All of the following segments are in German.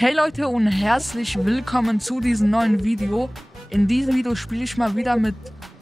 Hey Leute und herzlich willkommen zu diesem neuen Video. In diesem Video spiele ich mal wieder mit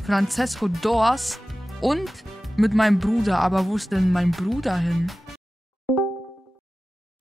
Francesco Dors und mit meinem Bruder. Aber wo ist denn mein Bruder hin?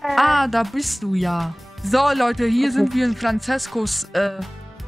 Ah, da bist du ja. So Leute, hier sind wir in Francescos äh,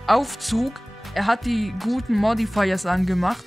Aufzug. Er hat die guten Modifiers angemacht.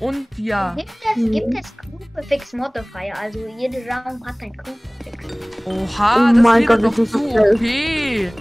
Und ja. Gibt es, gibt es Crucifix Modifier? Also jeder Raum hat ein Crucifix. Oha, Oh das mein Gott, doch das so okay.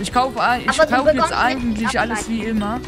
Ich kaufe ein, ich kaufe jetzt eigentlich alles wie immer.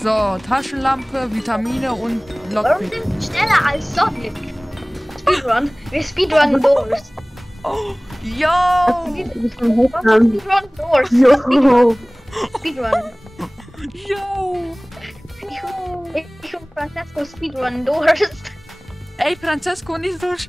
So, Taschenlampe, Vitamine und Warum Lockpick. sind wir schneller als Sonic? Speedrun. Wir speedrun Doors. Yo! Sind hochgegangen. Speedrun Doors. Jo. Speedrun. Yo! Francesco Speedrun Doors. Ey, Francesco, nicht so... sch-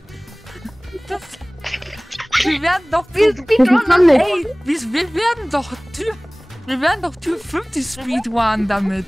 Das, wir werden doch... Wir speedrun. Ey, wir, wir werden doch Tür... Wir werden doch Tür 50 Speedrun damit.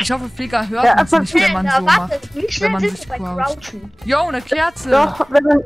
Ich hoffe, Fega hört Ja, uns nicht, wenn man so macht. Wie wenn man sich croucht. Yo, eine Kerze. Doch, wenn man,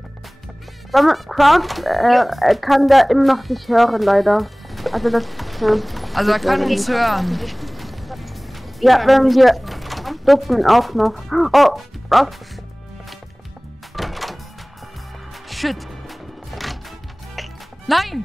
wenn man croucht, äh, er kann da immer noch nicht hören, leider. Also das, ja. Also er kann uns hören. Ja, wenn wir ducken auch noch. Oh, was? Shit. Nein!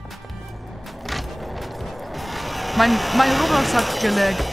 Mein, mein Roblox hat gelaggt.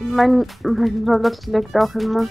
Mein, mein Roblox leckt auch immer.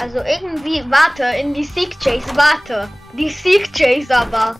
Also irgendwie, warte, in die Seek Chase, warte. Die Seek Chase aber.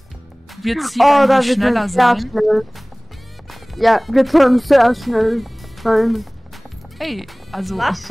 Wird sie Oh, da wird schneller sein? schnell. Ja, wir können sehr schnell sein. Ey, also, Was?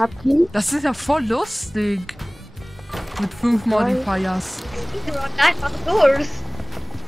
Das ist ja voll lustig. Mit fünf Modifiers.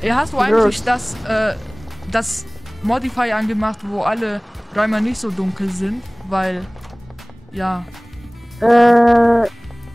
Ey, hast du eigentlich das, äh, das Modifier angemacht, wo alle Räume nicht so dunkel sind? Weil, ja. Äh,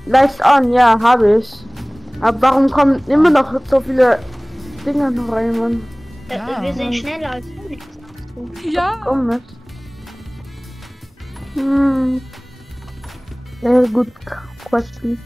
Lights on, ja, habe ich. Aber warum kommen immer noch so viele Dinge noch rein, Mann? Ja. Wir sind schneller als du. Ja. Komisch. Hm. Sehr gut, question.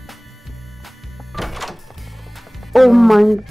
Oh mein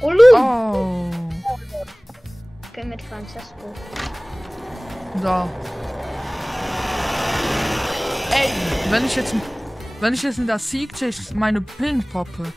Oh, Lu. Oh. Bin mit Francesco. So. Ey, wenn ich jetzt, wenn ich jetzt in das Sieg meine Pillen poppe,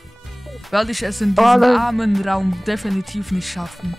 werde ich es in Oh, diesem das- armen Raum definitiv nicht schaffen.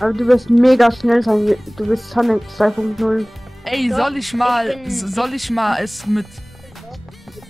Aber du wirst mega schnell sein. Du bist Sonic 2.0. Ey, soll ich mal, soll ich mal es mit,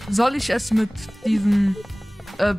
soll ich es mit diesen äh,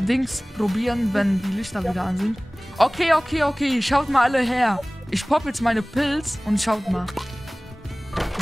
Dings probieren, wenn die Lichter wieder an sind? Okay, okay, okay, schaut mal alle her. Ich pop jetzt meine Pilz und schaut mal.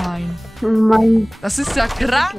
Nein, mein das ist ja krank.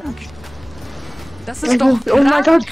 Das ist Das doch ist- oh mein krank. Gott.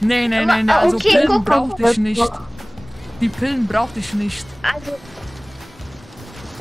Nee, nee, nee, nee, also okay, Pillen brauchte ich nicht. Die Pillen brauchte ich nicht. Also.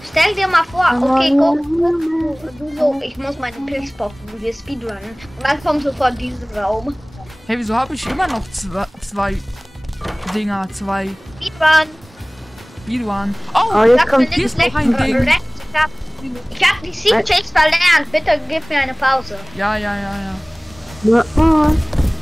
Stell dir mal vor, okay, guck, guck, du so, ich muss meine Pilz poppen, wir speedrunnen. Und dann kommt sofort dieser Raum. Hey, wieso habe ich immer noch zwei, zwei Dinger, zwei Speedrun. Speedrun? Oh, Oh, jetzt kommt hier ist noch ein Ding. ich hab, ich hab die Seek Chase verlernt. Bitte gib mir eine Pause. Ja, ja, ja, ja. Ja.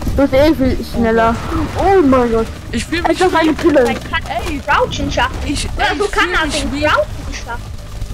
Du bist eh viel schneller. Oh mein Gott. Ich fühle mich Einfach eine Pille. Man kann ey, Crouchen schaffen. ich, ey, du ich kannst den Crouchen schaffen.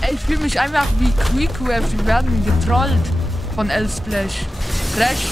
ey, ich fühle mich einfach wie Queecraft. Wir werden getrollt von Elsplash. Crash.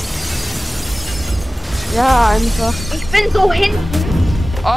Ja, einfach. Ich bin so hinten. Oh.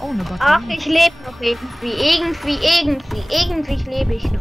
Oh, eine Ach, Batterie. ich lebe noch irgendwie. Irgendwie, irgendwie, irgendwie lebe ich noch.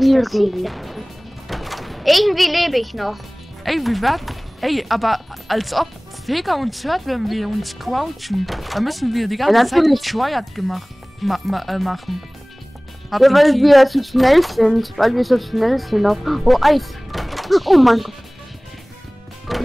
Irgendwie. Irgendwie lebe ich noch. Ey, wir werden, ey, aber als ob Vega uns hört, wenn wir uns crouchen. Dann müssen wir die ganze Ja, Zeit. Triad gemacht, ma, ma, äh, machen. Hab Ja, weil Key. wir so schnell sind. Weil wir so schnell sind auch. Oh, Eis. Oh mein Gott.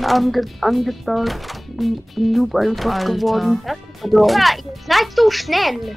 Ange angebaut. Ein Noob einfach Alter. geworden. Also, Ja, seid so schnell.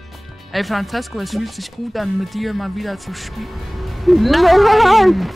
Ey, Francesco, es fühlt sich gut an, mit dir mal wieder zu spielen. Nein!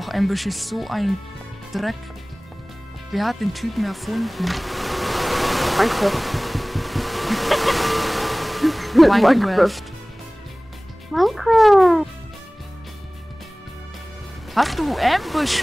Och, Ambush ist so ein Dreck. Wer hat den Typen erfunden? Minecraft. Minecraft. Minecraft. Hast du Ambush?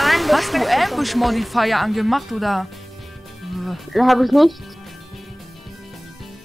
Ambush. Hast du Ambush Modifier angemacht oder? Habe ich nicht.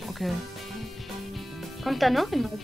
Okay, Kommt da noch jemand?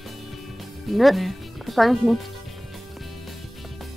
Nö, nee. Wahrscheinlich nicht.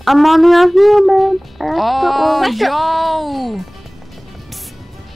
I'm only a human. Oh, yo!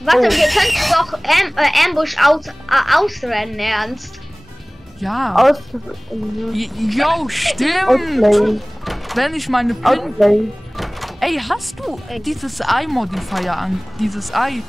Warte, Oh. wir könnten doch Am äh, Ambush aus, äh, ausrennen, ernst. Ja. Aus. Yo, stimmt! Outplay. Wenn ich meine Pin... Outplay. Ey, hast du dieses Eye-Modifier an... Dieses Eye...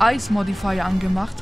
Ice-Modifier angemacht?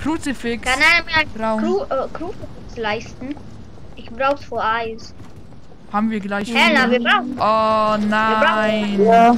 Crucifix. Kann einer mir äh, Crucifix leisten? Ich brauch's für Eis. Haben wir gleich... Hella, wir brauchen. Oh nein! Ja.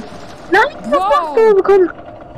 Nein, was Wow. machst du? Wir können,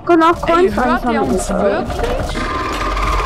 können auch Ey, Coins hört ihr uns wirklich?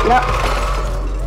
Ja.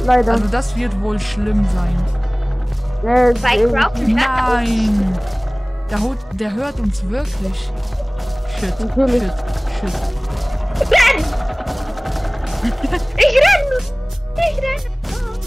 Leider. Also das wird wohl schlimm sein. Crowd Nein! Der, der hört uns wirklich. Shit, Natürlich. shit, shit. Renn! ich renn! Ich renn!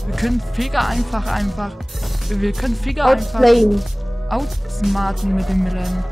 Wir können Figer einfach, einfach... Wir können einfach Outplayen. outsmarten mit dem Rennen.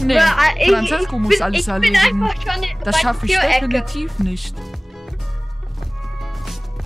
Nee, Ja, äh, ich- Francesco ich muss bin, alles ich bin erledigen. einfach schon Das schaffe ich definitiv nicht.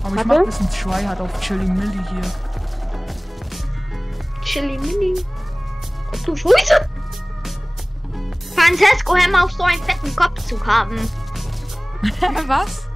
Aber ich Warte. mach ein bisschen Tryhard auf Chili Milli hier. Chili Mini. Du Scheiße! Francesco, hör mal auf so einen fetten Kopf zu haben. Was?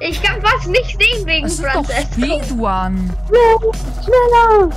Ich kann was nicht sehen wegen Das ist doch Francesco. Speedrun. Schnell, schneller.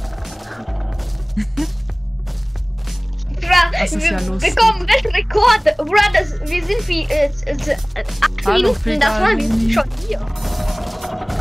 Bra, Das ist wir ja lustig. bekommen Weltrekord. Bra, das, wir sind wie äh, äh, äh, acht Hallo, Minuten. Das waren wir schon hier.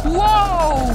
Wow!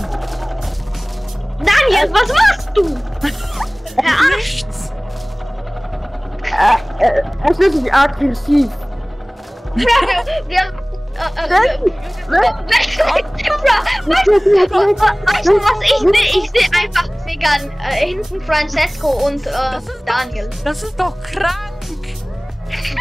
Daniel, was machst du? Nichts! Äh, äh, er ist wirklich aggressiv. Wir, wir, äh, äh, weißt du, was ich sehe? Ich sehe einfach Figern äh, hinten Francesco und äh, Daniel. Das ist doch krank!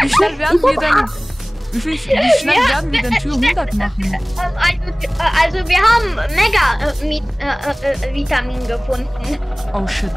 Wie schnell werden wir denn... Wie, viel, wie schnell Ja, werden wir denn Tür 100 machen? Also, äh, also wir haben Mega äh, mit, äh, äh, Vitamin gefunden. Oh shit.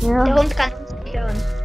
Der Ja. Hund kann uns hören.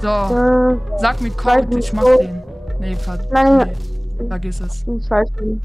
So, Äh, sag mit weiß Code, nicht, ich mach den. Nee, ver Nein. nee, vergiss es. ich weiß schon.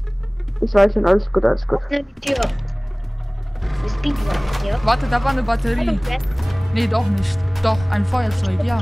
Ich weiß schon, alles gut, alles gut. Wir. Warte, da war eine Batterie. Nee, doch nicht. Doch, ein Feuerzeug, ja.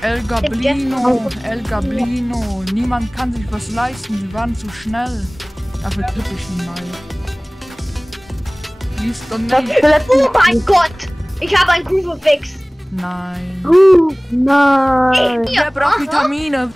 El Gablino, El Gablino. Niemand kann sich was leisten, sie waren zu schnell. Dafür tippe ich ihn mal. Oh mein Gott! Ich habe ein Crucifix. Nein. Uh, nein. Wer braucht aha. Vitamine?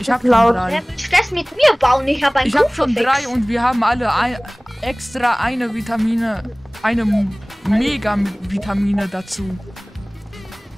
Ich hab schon Laut. Wer will Stress mit mir bauen? Ich habe ein Ich hab schon drei und wir haben alle ein, extra eine Vitamine, eine mega Vitamine dazu.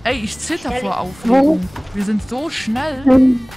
Ey, ich zitter vor Aufregung. Wir sind so schnell. Hm,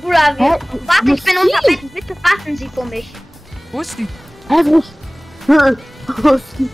Bruder, wir, warte, ich bin unter Bett. Bitte fassen Sie für mich. Wo ist die? Wo ist die?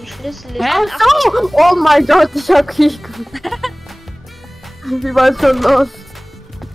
Die Schlüssel ist Hä? Ach so! Oh mein Gott, ich hab Krieg. Wie war es schon los?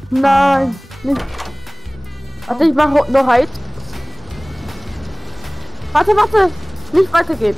Nein, nicht. Warte, ich mach noch Heiz. Warte, warte. Nicht weitergehen.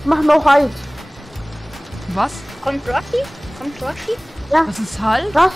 Ich mach noch Heiz. Was? Kommt Rocky? Kommt Rocky? Das ist Halt? Was?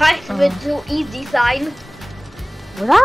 Halt Ah. wird so easy sein. Oder?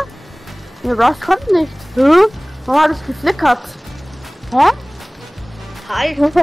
Nee, Ross kommt nicht. Hä? Warum hat es geflickert? Hä? Halt. Hä?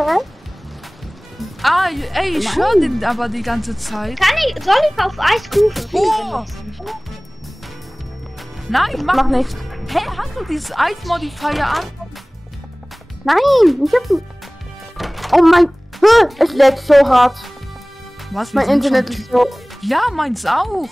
Ah, ey, ich höre den aber die ganze Zeit. Kann ich, soll ich auf Eis Crucifix Oh. Nein, mach, Mach nicht. Hä, hast du dieses Ice Modifier an? Nein, ich hab. Oh mein. Es leckt so hart. Was? Mein Internet ist so. Ja, meins auch.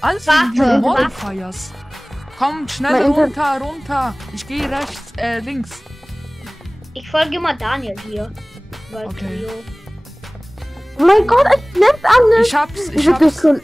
Alles Warte, warte. Modifiers. Komm, schnell Mein Inter- runter, runter. Ich gehe rechts, äh, links. Ich folge mal Daniel hier. Weil Okay. Oh mein Gott, es leckt alles. Ich hab's, Ich ich hab's. discon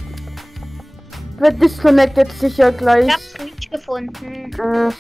wird disconnected sicher gleich. Ich hab's nicht gefunden. Äh.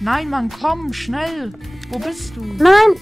Nein, Mann, komm, schnell. Wo bist du? Nein,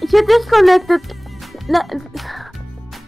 ich werde disconnected. Na,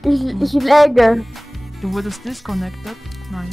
ich, ich läge. Du wurdest disconnected? Nein.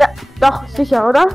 Ja, doch, sicher, oder?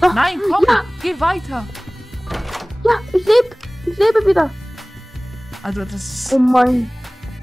Doch. Nein, komm, Ja. geh weiter. Ja, ich lebe. Ich lebe wieder. Also das ist, Oh mein.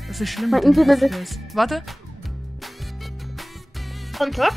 das ist schlimm. mein Internet FPS. Warte, Kommt was?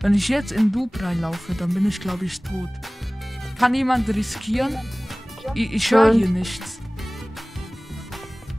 wenn ich jetzt in Loop reinlaufe, dann bin ich glaube ich tot. Kann jemand riskieren? Ich, ich höre hier nichts.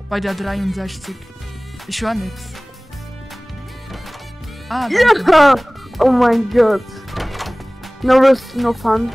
Bei der 63. Ich höre nichts. Ah. Ja. Oh mein Gott. No risk, no fun.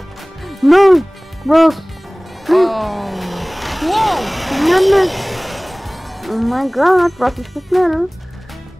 No. Risk. Oh. Wow. Nein, Oh mein Gott, was ist so schnell?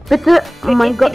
Bitte, oh mein Gott,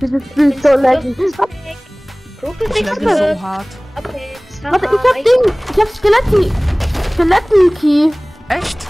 dieses, Spiel ist so laggy. Ich wird. so hart. Warte, ich hab Ding, ich hab Skeletti. Skeletten-Key. Echt?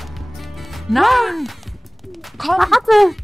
Nein! Komm, Warte.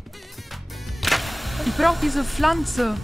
Ich brauche diese Pflanze.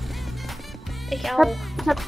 Ich Ich hab, auch. ich hab,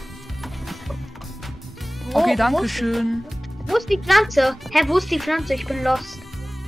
Wo- Okay, wo danke ist- schön. Wo ist die Pflanze? Hä, wo ist die Pflanze? Ich bin lost.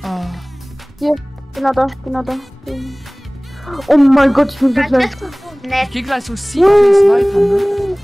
Oh. hier, genau da, genau da. Oh mein Gott, ich bin so nett. Ich gehe gleich so Sequence weiter, ne?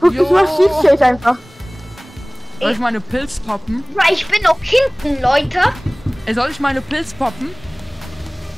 Guck, ich mach einfach. Soll ich meine Pilz poppen? Ich bin noch hinten, Leute. Ey, soll ich meine Pilz poppen?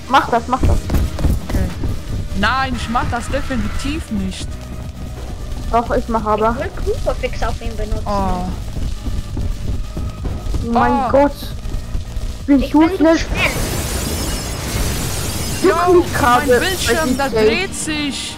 Mach das, mach das. Nein, ich mach das definitiv nicht. Doch, ich mach aber. Ich will Crucifix auf ihn benutzen. Oh. Oh mein Ah. Gott. Ich bin Ich schnell. schnell. Yo, mein Bildschirm, da dreht sich.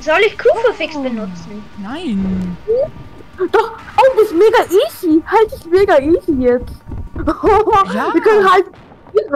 Soll ich Crucifix benutzen? Nein. Doch, oh, das ist mega easy. Halt, ist mega easy jetzt. Ja. Wir können halt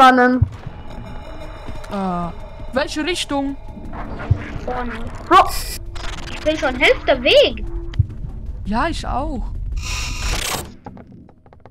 runnen. Äh, welche Richtung? Vorne. Bro, Ich bin schon Hälfte Weg. Ja, ich auch.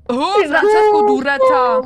Oh, Francesco, du Retter.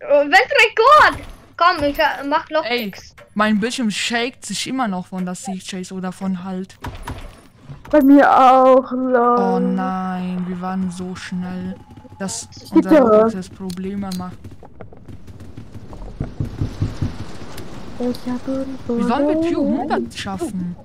Weltrekord. Komm, ich äh, mach Ey, Lockpicks. mein Bildschirm shakt sich immer noch von der Siege Chase oder von Halt. bei mir auch, lol. Oh nein, wir waren so schnell, dass Bitte. unser großes Probleme macht. Wie sollen wir Tür 100 schaffen?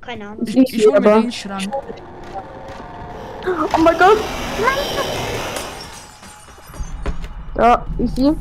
Keine Ahnung. Ich, Ich ich hol mir den Schrank. Oh mein Gott. Ja, easy.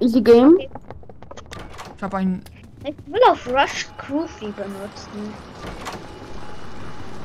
Easy game. Ich habe ein. Ich will auf Rush Groovy benutzen.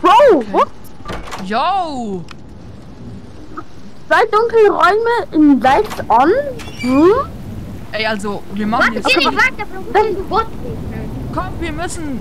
Bro, what? Yo! Zwei dunkle Räume in Lights on? Hm? Ey, also, wir machen Warte, jetzt. geh nicht weiter, wir müssen Gott beten. Komm, wir müssen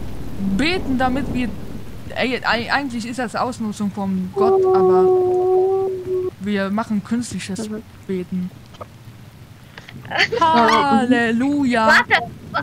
beten, damit wir. Ey, ei- eigentlich ist das Ausnutzung vom Gott, aber wir machen künstliches Beten. Halleluja! Warte. wa-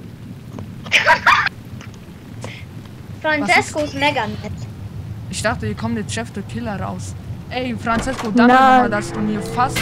Francesco ist mega nett. Ich dachte, hier kommt jetzt Chef the Killer raus. Ey, Francesco, danke nochmal, dass du mir fast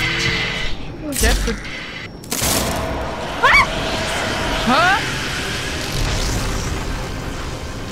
Chef the... Hä?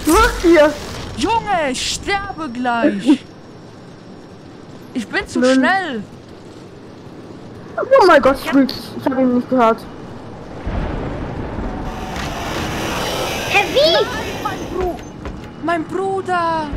Was hier? Junge, ich sterbe gleich. Ich bin zu Lol. schnell. Oh mein Gott, Freak. Ich habe ihn nicht gehört. Hä, wie? Mein Bruder.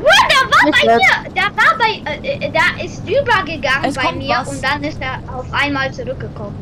What? Der war Nicht bei mir. Der war bei. Äh, äh, der ist übergegangen Es bei mir was. und dann ist er auf einmal zurückgekommen.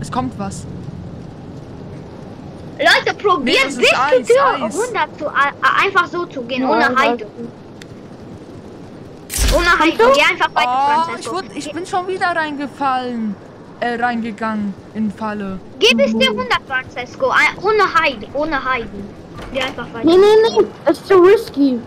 Es kommt was. Leute, probiert bis Eis. 100 zu, äh, einfach so zu gehen, Ja, ohne Eis. Heide. Ohne Heide. du? Geh einfach weiter, Oh, ich, wurde, ich bin schon wieder reingefallen. Äh, reingegangen in Falle. Geh bis zur 100, Francesco. Ohne Heide, ohne Heiden. Geh einfach weiter. Nee, nee, nee. Das ist zu risky.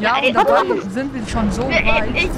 Ja, Ja, ey, und dabei sind wir schon so weit. ich-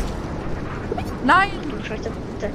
Nein, Du Scheiße. bitte.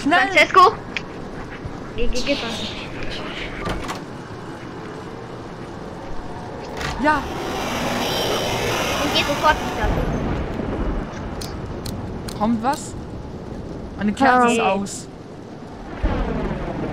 schnell. Francesco. Geh, geh, geh. Ja, Und geh sofort wieder. kommt was? Meine Kerze ist aus.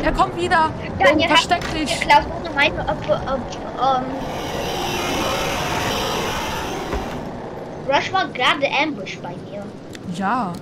Er kommt wieder. Daniel, Versteck hast- dich. Klaus, ohne Heide, ob, ob, ähm... Rush war gerade Ambush bei mir. Ja.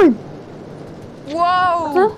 Nein. Wow.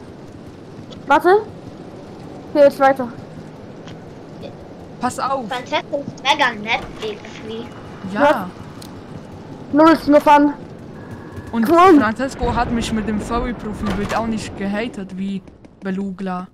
Warte. Hier jetzt weiter. Pass auf. Francesco ist mega nett irgendwie. Ja. Null ist nur Fun. Und Komm. Francesco hat mich mit dem Furry-Profilbild auch nicht gehatet wie Belugla.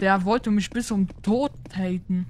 Der wollte mich bis zum Tod haten.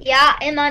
Ja, immer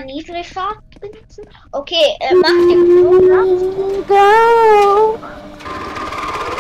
benutzen. Okay, äh, mach den. Go!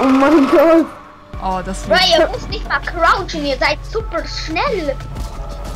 Oh mein Gott. Oh, das Bro, ihr müsst nicht mal crouchen, ihr seid super schnell.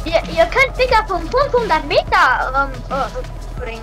Ihr, ihr könnt Digga von 500 Meter ähm, äh, bringen.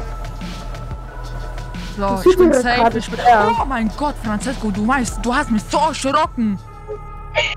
So, Das ich bin safe. Ich bin, oh mein Gott, Francesco, du weißt, du hast mich so erschrocken.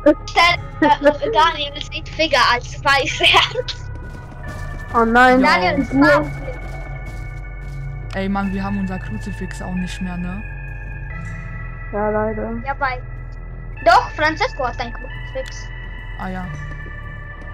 Äh, äh, Daniel sieht Finger als Weißherz. Oh nein. Daniel ist. Ey, Mann, wir haben unser Kruzifix auch nicht mehr, ne? Ja, leider. Ja, bei. Doch, Francesco hat ein Kruzifix. Ah ja.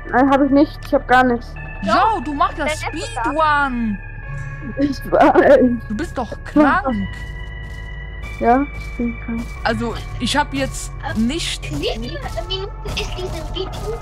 Nein, habe ich nicht. Ich habe gar nichts. Jo, du machst das Netto Speedrun. Ich weiß. Du bist doch krank. Ja, ich bin krank. Also, ich habe jetzt nicht. Wie viele Minuten ist dieses Video?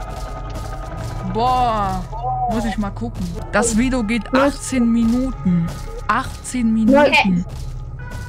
Boah, muss ich mal gucken. Das Video geht 18 Minuten. 18 Minuten.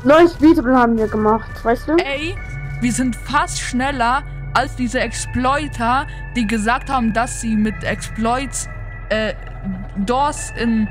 Neues Speedrun haben wir gemacht, weißt du? Ey, wir sind fast schneller als diese Exploiter, die gesagt haben, dass sie mit Exploits äh, DOS in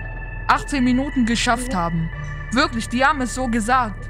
18 Minuten geschafft haben. Wirklich, die haben es so gesagt.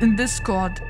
In Discord.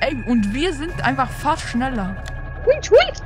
Ey, und wir sind einfach fast schneller. Hund, Hund!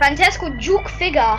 Francesco Juke Figure.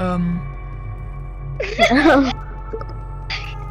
Ähm,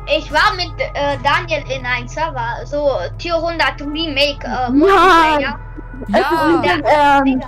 Ich war mit äh, Daniel in einem Server, so Tier 100 Remake äh, Ja. Multiplayer. Ist ja. nicht dein Ernst.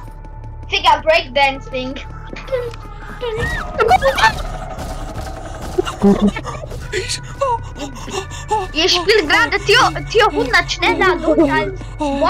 Figure, Breakdancing. Ich, oh, oh, oh, Ihr spielt gerade Tier, Tier 100 schneller durch als oh,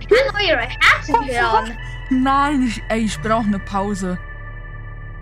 Ich kann eure Herzen hören. Nein, ich, ey, ich brauche eine Pause.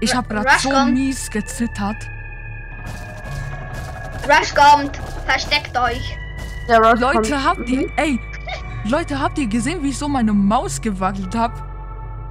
Ich habe gerade so kommt. mies gezittert. Rush kommt. Versteckt euch. Ja, Rush Leute, kommt. habt ihr, ey, Leute, habt ihr gesehen, wie ich so meine Maus gewackelt habe?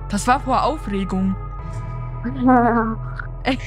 Das war vor Aufregung. Ey,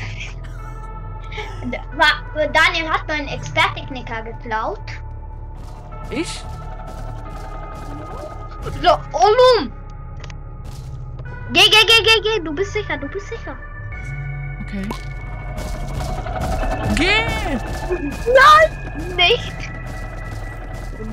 Daniel hat meinen Expertenknicker geklaut. ich? So, Olum! Geh, geh, geh, geh, geh. Du bist sicher, du bist sicher. Okay. Geh! Nicht.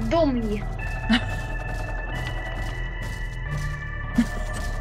Dummi.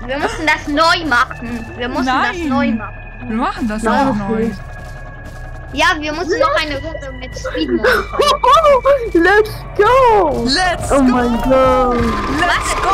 Wir müssen das neu machen. Wir müssen das Nein. neu machen. Wir machen das Nein, auch neu. Ja, wir müssen noch eine Runde mit Speed machen. Let's go! Let's Oh go! mein Gott! Let's go!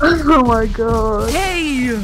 Oh mein Gott! Hey!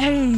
Hey!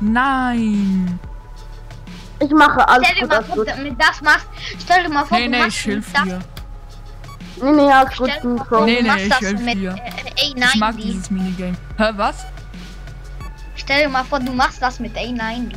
Nein! Ich mache alles Stell dir mal vor, damit das machst. Stell dir mal vor, Nee, du nee, machst ich das. dir. Nee, nee, alles gut, vor. Nee, nee, ich das helf mit dir. äh, Ich mag A90. dieses Minigame. Hä, was? Stell dir mal vor, du machst das mit A90.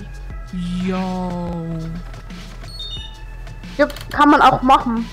Yo. Gibt, kann man auch machen.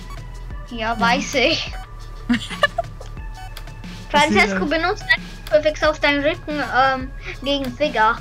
Ja, weiß ich. Francesco benutzt Präfix auf deinen Rücken ähm, gegen Figure.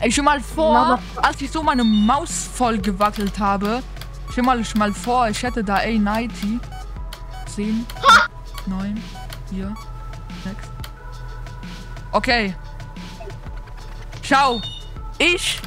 Ey, stell mal vor, als ich so meine Maus voll gewackelt habe. Stell mal, stell mal vor, ich hätte da A90. 10, 9, 4, 6. Okay. Schau. Ich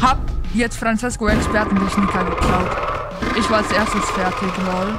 hab jetzt Francesco Expertentechniker geklaut. Ich war als erstes fertig, lol.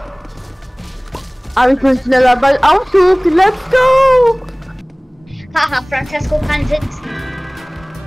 Aber ich bin schneller bei Aufzug. Let's go! Haha, Francesco kann sitzen.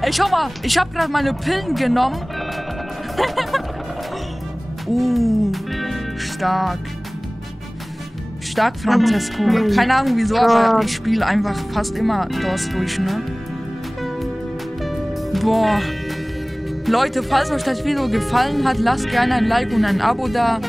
Ey, schau mal, ich habe gerade meine Pillen genommen. uh, stark. Stark, Francesco. Keine Ahnung wieso, aber ich spiele einfach fast immer DOS durch, ne? Boah. Leute, falls euch das Video gefallen hat, lasst gerne ein Like und ein Abo da.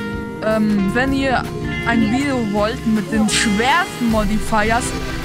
Ähm, wenn ihr ein Video wollt mit den schwersten Modifiers,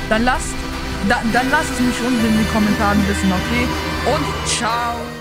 dann lasst, da, dann lasst es mich unten in die Kommentare wissen, okay? Und ciao!